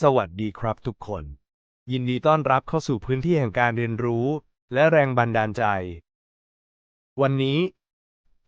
สวัสดีครับทุกคน ยินดีต้อนรับเข้าสู่พื้นที่แห่งการเรียนรู้ และแรงบันดาลใจ วันนี้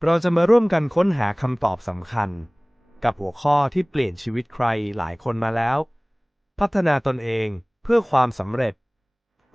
เราจะมาร่วมกันค้นหาคำตอบสำคัญ กับหัวข้อที่เปลี่ยนชีวิตใครหลายคนมาแล้ว พัฒนาตนเองเพื่อความสำเร็จ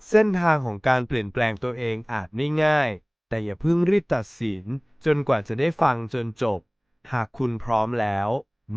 เส้นทางของการเปลี่ยนแปลงตัวเองอาจไม่ง่าย แต่อย่าเพิ่งรีบตัดสิน จนกว่าจะได้ฟังจนจบ หากคุณพร้อมแล้ว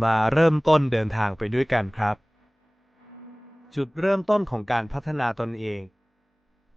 มาเริ่มต้นเดินทางไปด้วยกันครับ จุดเริ่มต้นของการพัฒนาตนเอง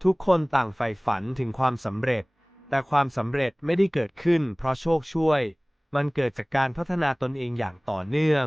ทุกคนต่างใฝ่ฝันถึงความสำเร็จ แต่ความสำเร็จไม่ได้เกิดขึ้น เพราะโชคช่วย มันเกิดจากการพัฒนาตนเองอย่างต่อเนื่อง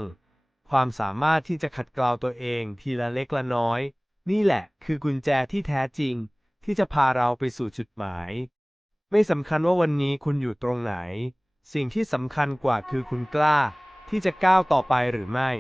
ความสามารถที่จะขัดเกลาตัวเองทีละเล็กละน้อย นี่แหละคือกุญแจที่แท้จริง ที่จะพาเราไปสู่จุดหมาย ไม่สำคัญว่าวันนี้คุณอยู่ตรงไหน สิ่งที่สำคัญกว่าคือคุณกล้า ที่จะก้าวต่อไปหรือไม่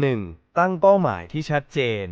1. ตั้งเป้าหมายที่ชัดเจน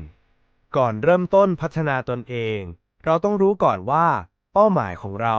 ก่อนเริ่มต้นพัฒนาตนเอง เราต้องรู้ก่อนว่า เป้าหมายของเรา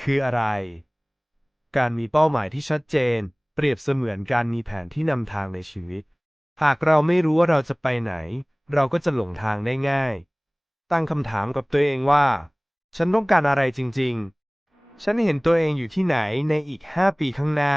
คืออะไร การมีเป้าหมายที่ชัดเจน เปรียบเสมือนการมีแผนที่นำทางในชีวิต หากเราไม่รู้ว่าเราจะไปไหน เราก็จะหลงทางได้ง่าย ตั้งคำถามกับตัวเองว่า ฉันต้องการอะไรจริง ๆ ฉันเห็นตัวเองอยู่ที่ไหนในอีก 5 ปีข้างหน้า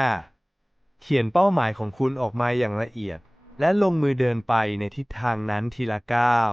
เขียนเป้าหมายของคุณออกมาอย่างละเอียด และลงมือเดินไปในทิศทางนั้นทีละก้าว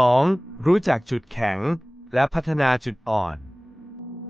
2. รู้จักจุดแข็ง และพัฒนาจุดอ่อน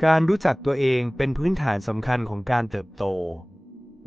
การรู้จักตัวเองเป็นพื้นฐานสำคัญของการเติบโต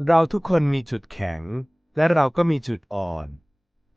เราทุกคนมีจุดแข็ง และเราก็มีจุดอ่อน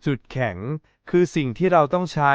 จุดแข็งคือสิ่งที่เราต้องใช้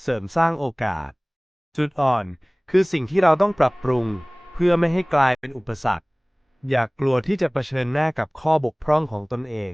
เสริมสร้างโอกาส จุดอ่อนคือสิ่งที่เราต้องปรับปรุง เพื่อไม่ให้กลายเป็นอุปสรรค อย่ากกลัวที่จะเผชิญหน้ากับข้อบกพร่องของตนเอง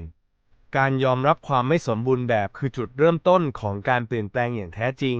การยอมรับความไม่สมบูรณ์แบบคือจุดเริ่มต้นของการเปลี่ยนแปลงอย่างแท้จริง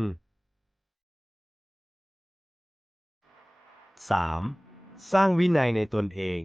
3. สร้างวินัยในตนเอง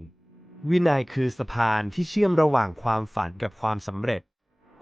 วินัยคือสะพานที่เชื่อมระหว่างความฝันกับความสำเร็จ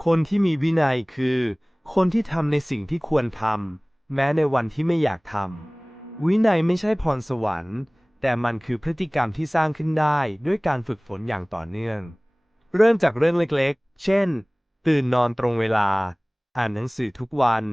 คนที่มีวินัยคือ คนที่ทำในสิ่งที่ควรทำแม้ในวันที่ไม่อยากทำวินัยไม่ใช่พรสวรรค์ แต่มันคือพฤติกรรมที่สร้างขึ้นได้ด้วยการฝึกฝนอย่างต่อเนื่อง เริ่มจากเรื่องเล็กๆ เช่น ตื่นนอนตรงเวลา อ่านหนังสือทุกวัน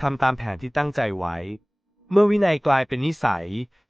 ทำตามแผนที่ตั้งใจไว้ เมื่อวินัยกลายเป็นนิสัย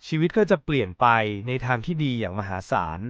ชีวิตก็จะเปลี่ยนไปในทางที่ดีอย่างมหาศาล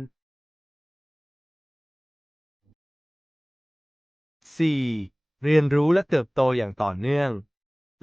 4. เรียนรู้และเติบโตอย่างต่อเนื่อง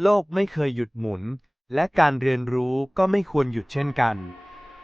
โลกไม่เคยหยุดหมุน และการเรียนรู้ก็ไม่ควรหยุดเช่นกัน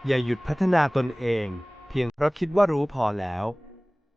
อย่าหยุดพัฒนาตนเอง เพียงเพราะคิดว่ารู้พอแล้ว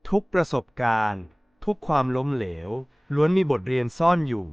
ทุกประสบการณ์ ทุกความล้มเหลว ล้วนมีบทเรียนซ่อนอยู่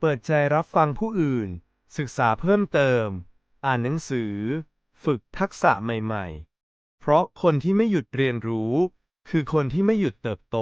เปิดใจรับฟังผู้อื่น ศึกษาเพิ่มเติม อ่านหนังสือ ฝึกทักษะใหม่ๆ เพราะคนที่ไม่หยุดเรียนรู้ คือคนที่ไม่หยุดเติบโต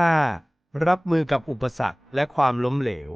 5. รับมือกับอุปสรรคและความล้มเหลว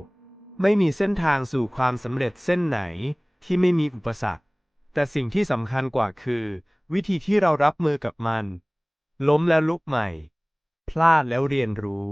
ไม่มีเส้นทางสู่ความสำเร็จเส้นไหนที่ไม่มีอุปสรรค แต่สิ่งที่สำคัญกว่าคือ วิธีที่เรารับมือกับมัน ล้มแล้วลุกใหม่ พลาดแล้วเรียนรู้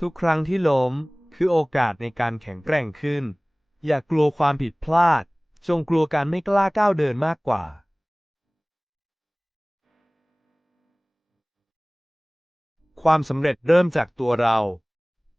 ทุกครั้งที่ล้มคือโอกาสในการแข็งแกร่งขึ้น อย่ากลัวความผิดพลาด จงกลัวการไม่กล้าก้าวเดินมากกว่าความสำเร็จเริ่มจากตัวเรา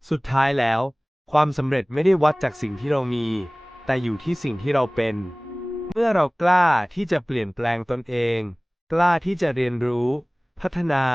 สุดท้ายแล้ว ความสำเร็จไม่ได้วัดจากสิ่งที่เรามี แต่อยู่ที่สิ่งที่เราเป็น เมื่อเรากล้าที่จะเปลี่ยนแปลงตนเอง กล้าที่จะเรียนรู้ พัฒนา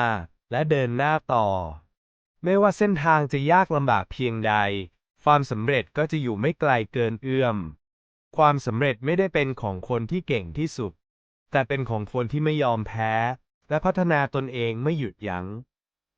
และเดินหน้าต่อ ไม่ว่าเส้นทางจะยากลำบากเพียงใด ความสำเร็จก็จะอยู่ไม่ไกลเกินเอื้อม ความสำเร็จไม่ได้เป็นของคนที่เก่งที่สุด แต่เป็นของคนที่ไม่ยอมแพ้ และพัฒนาตนเองไม่หยุดยัง้ง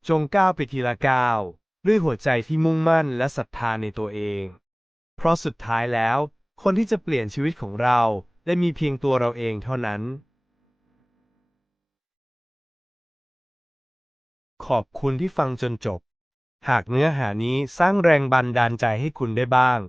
จงก้าวไปทีละก้าว ด้วยหัวใจที่มุ่งมั่นและศรัทธาในตัวเอง เพราะสุดท้ายแล้ว คนที่จะเปลี่ยนชีวิตของเราได้มีเพียงตัวเราเองเท่านั้น ขอบคุณที่ฟังจนจบ หากเนื้อหานี้สร้างแรงบันดาลใจให้คุณได้บ้าง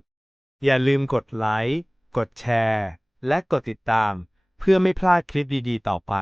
อย่าลืมกดไลค์ กดแชร์ และกดติดตาม เพื่อไม่พลาดคลิปดีๆ ต่อไป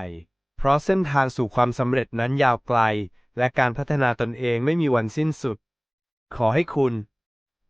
เพราะเส้นทางสู่ความสำเร็จนั้นยาวไกล และการพัฒนาตนเองไม่มีวันสิ้นสุด ขอให้คุณ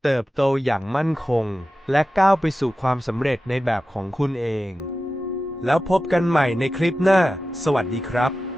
เติบโตอย่างมั่นคง และก้าวไปสู่ความสำเร็จในแบบของคุณเอง แล้วพบกันใหม่ในคลิปหน้า สวัสดีครับ